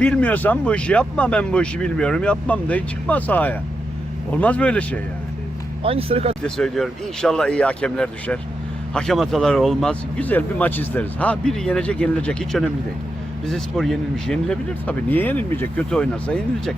Bilmiyorsan bu işi yapma ben bu işi bilmiyorum yapmam de çıkma sahaya. Olmaz böyle şey yani. Aynı sarı söylüyorum. İnşallah iyi hakemler düşer. Hakem hataları olmaz. Güzel bir maç izleriz. Ha biri yenecek yenilecek hiç önemli değil. Bize spor yenilmiş yenilebilir tabii. Niye yenilmeyecek? Kötü oynarsa yenilecek.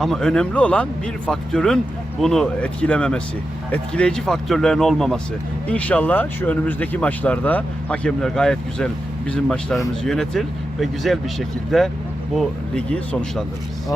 Ama önemli olan bir faktörün bunu etkilememesi. Etkileyici faktörlerin olmaması. İnşallah şu önümüzdeki maçlarda hakemler gayet güzel bizim maçlarımızı yönetir ve güzel bir şekilde bu ligi sonuçlandırırız.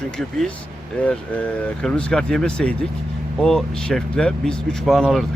Çünkü biz eğer e, kırmızı kart yemeseydik o şevkle biz 3 puan alırdık.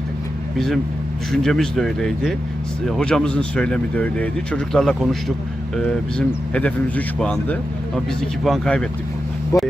Bizim düşüncemiz de öyleydi. S- Hocamızın söylemi de öyleydi. Çocuklarla konuştuk. E, bizim hedefimiz 3 puandı. Ama biz 2 puan kaybettik.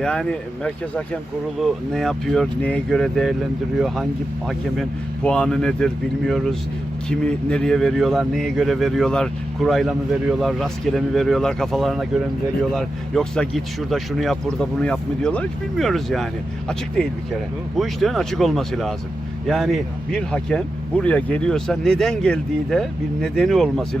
Yani Merkez Hakem Kurulu ne yapıyor, neye göre değerlendiriyor, hangi hakemin puanı nedir bilmiyoruz. Kimi nereye veriyorlar, neye göre veriyorlar, kurayla mı veriyorlar, rastgele mi veriyorlar, kafalarına göre mi veriyorlar, yoksa git şurada şunu yap, burada bunu yap mı diyorlar hiç bilmiyoruz yani. Açık değil bir kere. Bu işlerin açık olması lazım. Yani bir hakem buraya geliyorsa neden geldiği de bir nedeni olması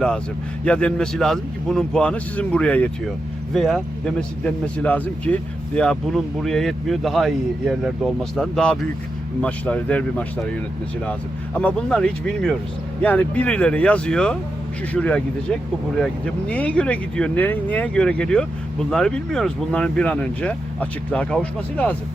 lazım. Ya denmesi lazım ki bunun puanı sizin buraya yetiyor veya demesi denmesi lazım ki ya bunun buraya yetmiyor daha iyi yerlerde olması lazım. Daha büyük maçları, derbi maçları yönetmesi lazım. Ama bunları hiç bilmiyoruz. Yani birileri yazıyor şu şuraya gidecek, bu buraya gidecek. Neye göre gidiyor, ne, neye göre geliyor? Bunları bilmiyoruz. Bunların bir an önce açıklığa kavuşması lazım.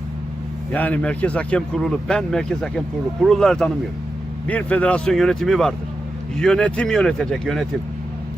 Yani Merkez Hakem Kurulu, ben Merkez Hakem Kurulu, kurulları tanımıyorum. Bir federasyon yönetimi vardır. Yönetim yönetecek, yönetim.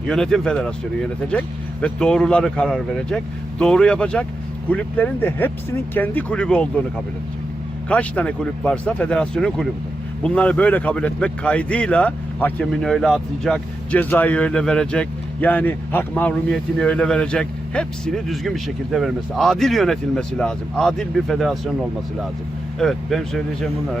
Yönetim federasyonu yönetecek ve doğruları karar verecek. Doğru yapacak. Kulüplerin de hepsinin kendi kulübü olduğunu kabul edecek. Kaç tane kulüp varsa federasyonun kulübüdür. Bunları böyle kabul etmek kaydıyla hakemin öyle atlayacak, cezayı öyle verecek, yani hak mahrumiyetini öyle verecek. Hepsini düzgün bir şekilde vermesi. Adil yönetilmesi lazım. Adil bir federasyon olması lazım. Evet benim söyleyeceğim bunlar.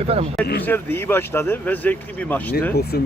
Efendim? Güzeldi, iyi başladı ve zevkli bir maçtı.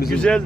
Bizim- Güzel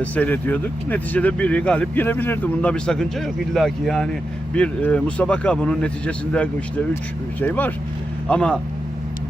e, seyrediyorduk. Neticede biri galip gelebilirdi. Bunda bir sakınca yok illa ki. Yani bir e, musabaka bunun neticesinde işte üç şey var. Ama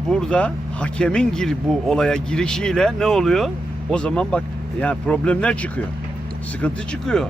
burada hakemin gir bu olaya girişiyle ne oluyor? O zaman bak yani problemler çıkıyor. Sıkıntı çıkıyor.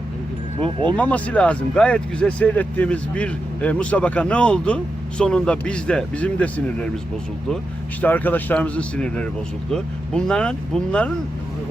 Bu olmaması lazım. Gayet güzel seyrettiğimiz bir e, musabaka ne oldu? Sonunda bizde bizim de sinirlerimiz bozuldu. İşte arkadaşlarımızın sinirleri bozuldu. Bunların bunların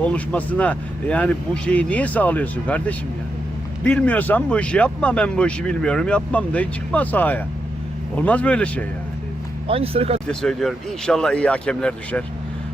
oluşmasına yani bu şeyi niye sağlıyorsun kardeşim ya? Bilmiyorsan bu işi yapma ben bu işi bilmiyorum yapmam de çıkma sahaya. Olmaz böyle şey yani aynı sarı kart de söylüyorum. İnşallah iyi hakemler düşer.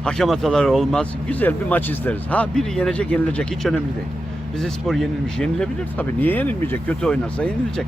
Hakem hataları olmaz. Güzel bir maç izleriz. Ha biri yenecek yenilecek hiç önemli değil. Bize spor yenilmiş yenilebilir tabii. Niye yenilmeyecek? Kötü oynarsa yenilecek.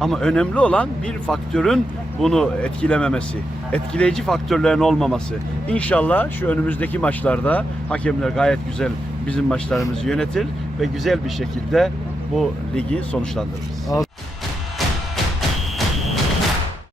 Ama önemli olan bir faktörün bunu etkilememesi. Etkileyici faktörlerin olmaması. İnşallah şu önümüzdeki maçlarda hakemler gayet güzel bizim maçlarımızı yönetir ve güzel bir şekilde bu ligi sonuçlandırırız.